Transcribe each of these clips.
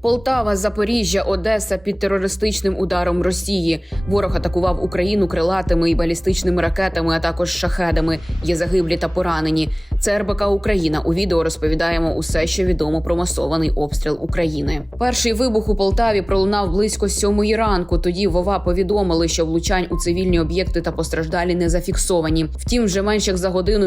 Полтава, Запоріжжя, Одеса під терористичним ударом Росії. Ворог атакував Україну крилатими і балістичними ракетами, а також шахедами. Є загиблі та поранені. Це РБК Україна. У відео розповідаємо усе, що відомо про масований обстріл України. Перший вибух у Полтаві пролунав близько сьомої ранку. Тоді Вова повідомили, що влучань у цивільні об'єкти та постраждалі не зафіксовані. Втім, вже менш як за годину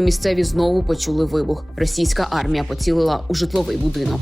місцеві знову почули вибух. Російська армія поцілила у житловий будинок.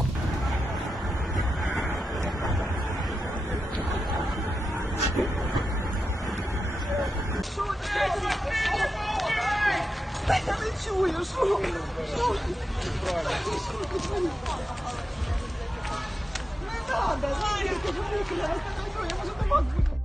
Я не чую,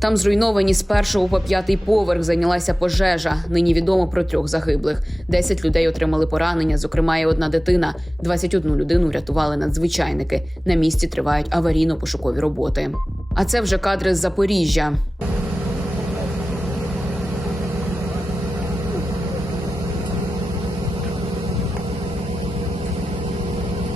Там зруйновані з першого по п'ятий поверх зайнялася пожежа. Нині відомо про трьох загиблих. Десять людей отримали поранення, зокрема, і одна дитина. 21 людину врятували надзвичайники. На місці тривають аварійно-пошукові роботи. А це вже кадри з Запоріжжя.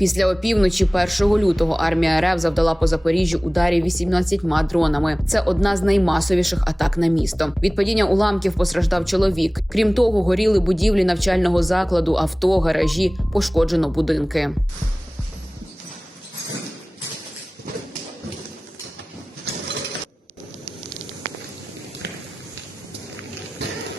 Після опівночі 1 лютого армія РФ завдала по Запоріжжю ударів 18 дронами. Це одна з наймасовіших атак на місто. Від падіння уламків постраждав чоловік. Крім того, горіли будівлі навчального закладу, авто, гаражі, пошкоджено будинки.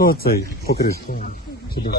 Хто цей покрив? Сюди.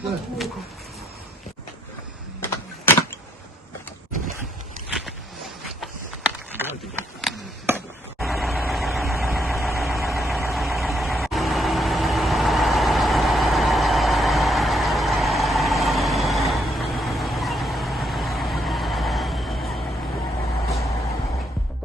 对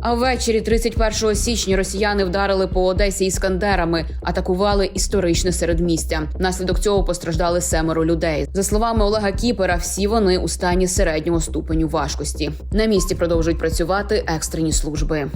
А ввечері 31 січня росіяни вдарили по Одесі іскандерами, атакували історичне середмістя. Наслідок цього постраждали семеро людей. За словами Олега Кіпера, всі вони у стані середнього ступеню важкості. На місці продовжують працювати екстрені служби.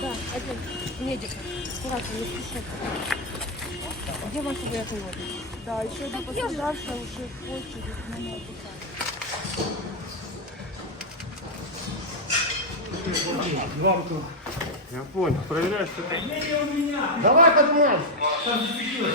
Да, один. Медик. Аккуратно, не спешите. Где ваши выехали? Да, еще один пострадавший уже в очередь на меня Я понял, проверяй что Давай поднимай! Там засветилось.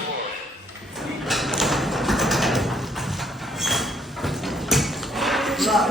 Да.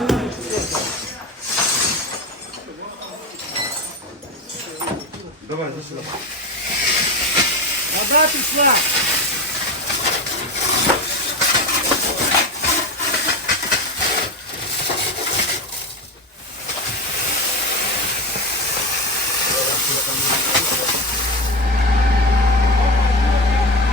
Давай, за сюда. Вода пішла.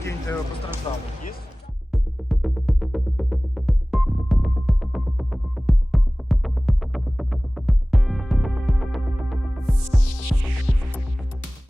Скиньте постраждалих. Є?